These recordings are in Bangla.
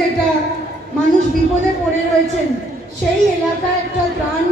যেটা মানুষ বিপদে পড়ে রয়েছেন, সেই এলাকায় একটা ত্রাণ,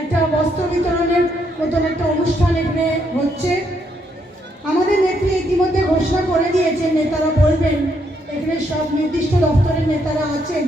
একটা বস্ত্র বিতরণের মতন একটা অনুষ্ঠান এখানে হচ্ছে। আমাদের নেত্রী ইতিমধ্যে ঘোষণা করে দিয়েছেন, নেতারা বলবেন, এখানে সব নির্দিষ্ট দপ্তরের নেতারা আছেন।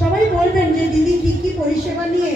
সবাই বলবেন যে, দিদি, কি কি পরিষেবা নিয়ে?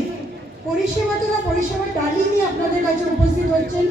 পরিষেবা তো না, পরিষেবা ডালি নিয়ে আপনাদের কাছে উপস্থিত হচ্ছেন।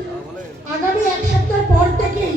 আগামী এক সপ্তাহ পর থেকেই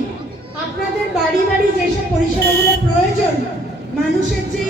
আপনাদের বাড়ি বাড়ি যেসব পরিষেবাগুলো প্রয়োজন মানুষের যে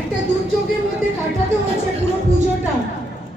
একটা দুর্যোগের মধ্যে কাটাতে হয়েছে পুরো পুজোটা।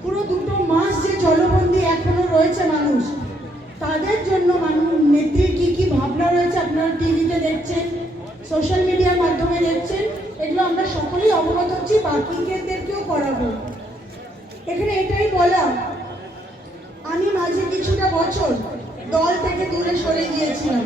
পুরো দুটো মাস যে জলবন্দি এখনও রয়েছে মানুষ, তাদের জন্য মানুষ নেত্রীর কি কি ভাবনা রয়েছে আপনারা টিভিতে দেখছেন, সোশ্যাল মিডিয়ার মাধ্যমে দেখছেন, এগুলো আমরা সকলেই অবগত হচ্ছি বাকিদেরকেও করাবো। এখানে এটাই বলা, আমি মাঝে কিছুটা বছর দল থেকে দূরে সরে গিয়েছিলাম।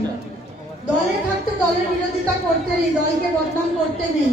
দলে থাকতে দলের বিরোধিতা করতে নেই, দলকে বদনাম করতে নেই।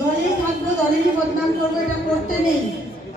দলেই থাকব, দলেরই বদনাম করব, এটা করতে নেই।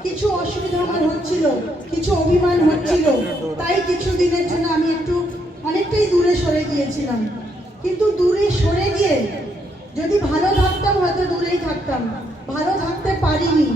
কিছু অসুবিধা আমার হচ্ছিল, কিছু অভিমান হচ্ছিল। তাই কিছু দিনের জন্য আমি একটু অনেকটাই দূরে সরে গিয়েছিলাম। কিন্তু দূরে সরে গিয়ে যদি ভালো থাকতাম, হয়তো দূরেই থাকতাম। ভালো থাকতে পারিনি।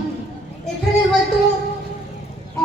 এখানে হয়তো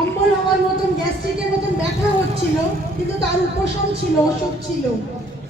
অম্বল হওয়ার মতন, গ্যাস্ট্রিকের মতন ব্যথা হচ্ছিল, কিন্তু তার উপশম ছিল, অসুখ ছিল।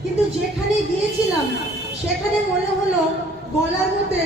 কিন্তু যেখানে গিয়েছিলাম, সেখানে মনে হলো গলার মধ্যে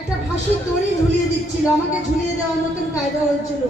একটা ফাঁসির দড়ি ঝুলিয়ে দিচ্ছিল, আমাকে ঝুলিয়ে দেওয়ার মতন কায়দা হয়েছিল।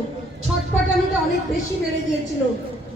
ছটপটানোটা অনেক বেশি বেড়ে গিয়েছিল।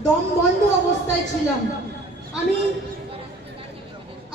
দম বন্ধ অবস্থায় ছিলাম। আমি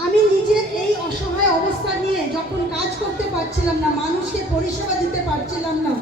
আমি নিজে এই অসহায় অবস্থা নিয়ে যখন কাজ করতে পারছিলাম না, মানুষকে পরিষেবা দিতে পারছিলাম না,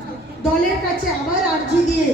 দলের কাছে আবার আর্জি দিয়ে,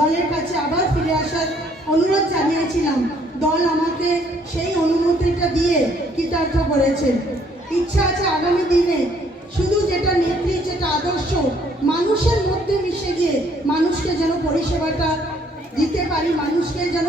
দলের কাছে আবার ফিরে আসার অনুরোধ জানিয়েছিলাম। দল আমাকে সেই অনুমতিটা দিয়ে কৃতার্থ করেছে। ইচ্ছা আছে আগামী দিনে শুধু মানুষের মধ্যে মিশে গিয়ে মানুষকে যেন পরিষেবাটা দিতে পারি, মানুষকে যেন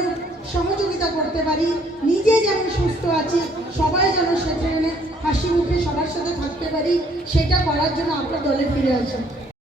সহযোগিতা করতে পারি, নিজে যেন সুস্থ আছি, সবাই যেন সেখানে হাসি মুখে সবার সাথে থাকতে পারি, সেটা করার জন্য আপনার দলে ফিরে আসেন